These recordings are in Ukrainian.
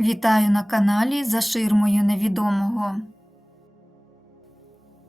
Вітаю на каналі За ширмою невідомого.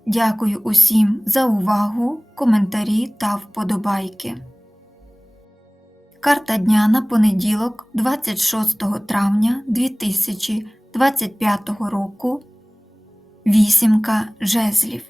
Дякую усім за увагу, коментарі та вподобайки. Карта дня на понеділок, 26 травня 2025 року. Вісімка жезлів.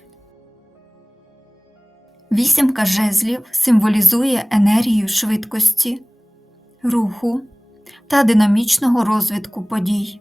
Вісімка жезлів символізує енергію швидкості, руху та динамічного розвитку подій.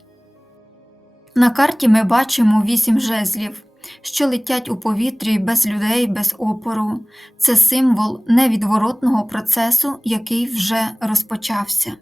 На карті ми бачимо вісім жезлів, що летять у повітрі без людей, без опору. Це символ невідворотного процесу, який вже розпочався.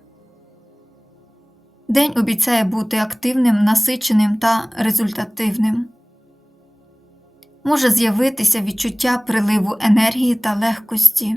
День обіцяє бути активним, насиченим та результативним. Може з'явитися відчуття приливу енергії та легкості.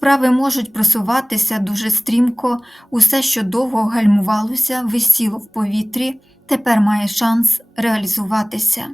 Справи можуть просуватися дуже стрімко, усе, що довго гальмувалося, висіло в повітрі, тепер має шанс реалізуватися.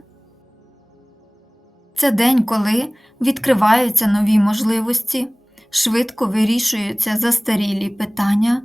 Це день, коли відкриваються нові можливості, швидко вирішуються застарілі питання,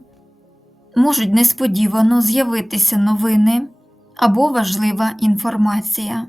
можуть несподівано з'явитися новини або важлива інформація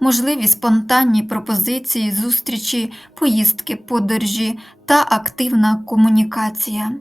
можливі спонтанні пропозиції, зустрічі, поїздки, подорожі та активна комунікація.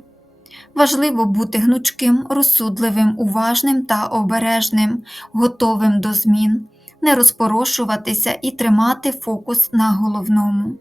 Важливо бути гнучким, розсудливим, уважним та обережним, готовим до змін, не розпорошуватися і тримати фокус на головному.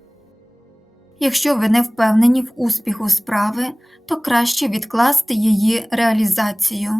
Якщо ви не впевнені в успіху справи, то краще відкласти її реалізацію.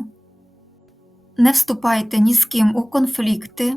Не вступайте ні з ким у конфлікти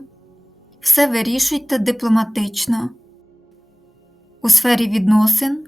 все вирішуйте дипломатично. У сфері відносин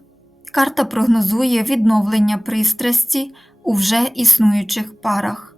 карта прогнозує відновлення пристрасті у вже існуючих парах.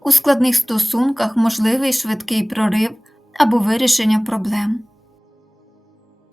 У складних стосунках можливий швидкий прорив або вирішення проблем.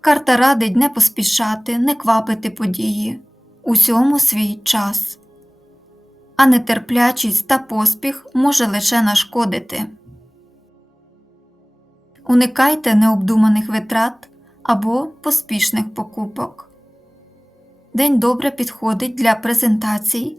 Карта радить не поспішати, не квапити події, усьому свій час, а нетерплячість та поспіх може лише нашкодити. Уникайте необдуманих витрат або поспішних покупок. День добре підходить для презентацій,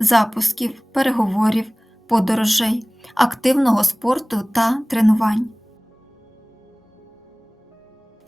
запусків, переговорів, подорожей, активного спорту та тренувань.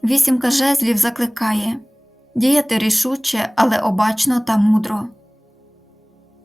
Вісімка жезлів закликає діяти рішуче, але обачно та мудро.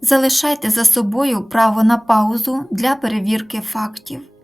Залишайте за собою право на паузу для перевірки фактів.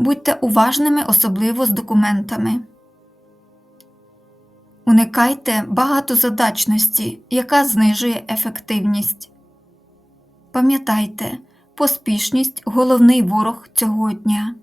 Будьте уважними, особливо з документами. Уникайте багатозадачності, яка знижує ефективність. Пам'ятайте, поспішність головний ворог цього дня.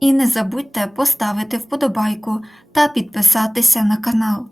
І не забудьте поставити вподобайку та підписатися на канал.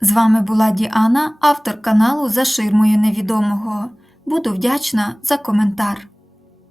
З вами була Діана, автор каналу За ширмою невідомого. Буду вдячна за коментар.